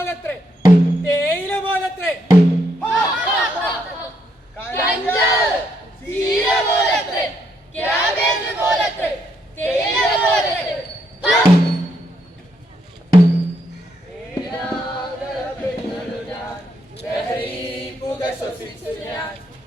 പോലത്രേ. തേയില പോലത്രേ.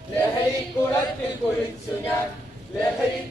ലഹരി കുളത്തിൽ കുളിച്ചു ഞാൻ. ലഹരി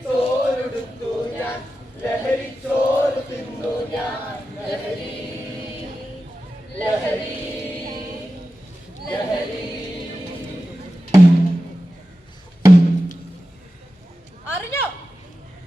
അറിഞ്ഞോ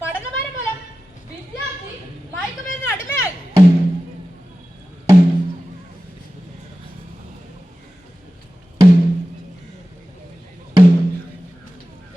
പഠനമാനം മൂലം വിദ്യാർത്ഥി മയക്കുമരുന്ന് അടിമയായി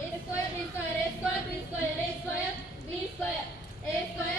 A square, B square, A square, B square, A square, B square, A square,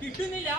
കിട്ടുന്നില്ല.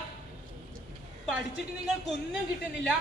പഠിച്ചിട്ട് നിങ്ങൾക്കൊന്നും കിട്ടുന്നില്ല.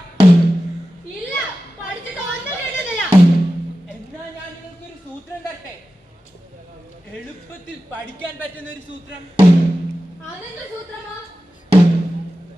ഇല്ല പഠിച്ചിട്ട് ഒന്നും കിട്ടുന്നില്ല. എന്നാ ഞാൻ നിങ്ങൾക്ക് ഒരു സൂത്രം തരട്ടെ? എളുപ്പത്തിൽ പഠിക്കാൻ പറ്റുന്ന ഒരു സൂത്രം.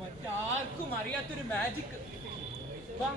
മറ്റാർക്കും അറിയാത്തൊരു മാജിക് വാ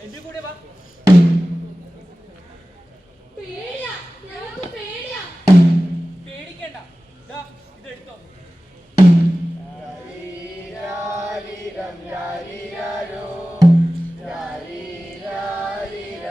എന്റെ കൂടെ വാ. പേടിയാ. ഞങ്ങൾക്ക് പേടിയാ.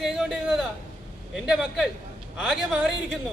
ചെയ്തുകൊണ്ടിരുന്നതാ. എന്റെ മക്കൾ ആകെ മാറിയിരിക്കുന്നു.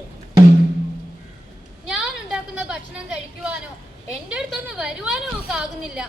ഞാൻ ഉണ്ടാക്കുന്ന ഭക്ഷണം കഴിക്കുവാനോ എന്റെ അടുത്തൊന്ന് വരുവാനോ ഒക്കെ ആകുന്നില്ല.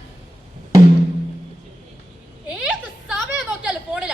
ഏത് സമയം നോക്കിയാലും ഫോണില.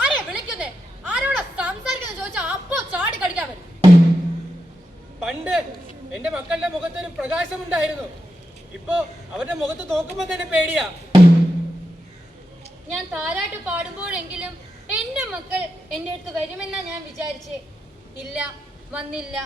ആരെ വിളിക്കുന്നേ? ആരോടാ ചോദിച്ചാൽ അപ്പോ ചാടി കടിക്കാൻ വരും. പണ്ട് എന്റെ മക്കളുടെ മുഖത്ത് ഒരു പ്രകാശമുണ്ടായിരുന്നു. ഇപ്പോ അവരുടെ മുഖത്ത് നോക്കുമ്പോ തന്നെ പേടിയാ. ഞാൻ താരാട്ട് പാടുമ്പോഴെങ്കിലും എന്റെ മക്കൾ എന്റെ അടുത്ത് വരുമെന്നാ ഞാൻ വിചാരിച്ചേ. ഇല്ല വന്നില്ല.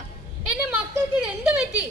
എന്റെ മക്കൾക്ക് ഇത് എന്ത് പറ്റി?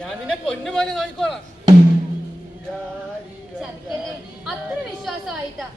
ഞാൻ നിന്നെ കൊന്നുപോലെ നോക്കിക്കോളാം. ചെറുക്കല്ലേ അത്ര വിശ്വാസമായിട്ടാ.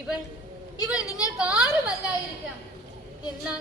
ഇവൾ ഇവൾ നിങ്ങൾക്ക് ആരുമല്ലായിരിക്കാം എന്നാൽ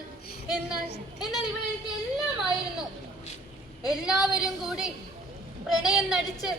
എന്നാൽ എന്നാൽ ഇവൾ എനിക്ക് എല്ലാമായിരുന്നു. എല്ലാവരും കൂടി പ്രണയം നടിച്ച്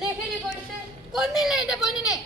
ലഹരി കൊടുത്ത് കൊന്നില്ല എന്റെ പൊന്നിനെ?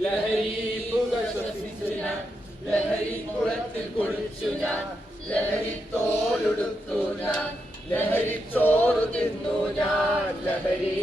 ലഹരി പുക ശ്വസിച്ചു ഞാൻ ലഹരി കുളത്തിൽ കുളിച്ചു ഞാൻ ലഹരി തോലെടുത്തു ഞാൻ ലഹരി ചോറ് തിന്നു ഞാൻ ലഹരി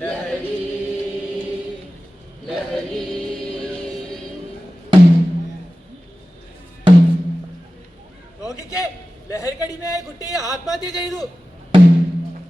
ലഹരി ലഹരി. നോക്കിക്കേ. ലഹരിക്കടിമയായ കുട്ടി ആത്മഹത്യ ചെയ്തു.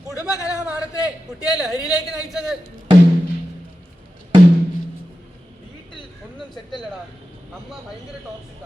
കുടുംബകലഹമാണത്രേ കുട്ടിയെ ലഹരിയിലേക്ക് നയിച്ചത്. വീട്ടിൽ ഒന്നും സെറ്റല്ലടാ. അമ്മ ഭയങ്കര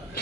ആണ്.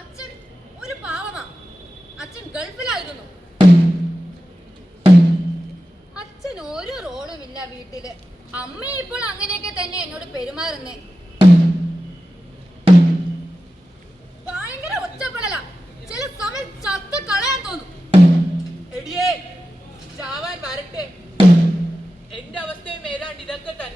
അച്ഛൻ ഒരു പാവമാ. അച്ഛൻ ഗൾഫിലായിരുന്നു. അച്ഛൻ ഓരോ റോളും ഇല്ല വീട്ടിൽ. അമ്മ ഇപ്പോൾ അങ്ങനെയൊക്കെ തന്നെ എന്നോട് പെരുമാറുന്നേ.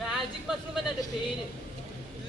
മാജിക് മഷ്റൂം എന്നെ പേര്.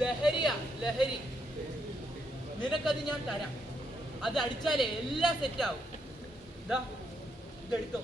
ലഹരിയാ ലഹരി. നിനക്കത് ഞാൻ തരാം. അത് അടിച്ചാലേ എല്ലാം സെറ്റ് ആവും. ദാ ഇതെടുത്തോ.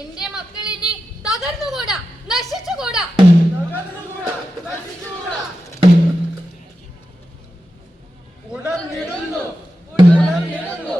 എന്റെ മക്കൾ ഇനി തകർന്നുകൂടാ നശിച്ചുകൂടാ. ഉണർന്നിടുന്നു ഉണർന്നിടുന്നു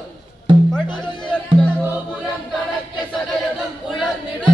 சகலதும் உணர்ந்திட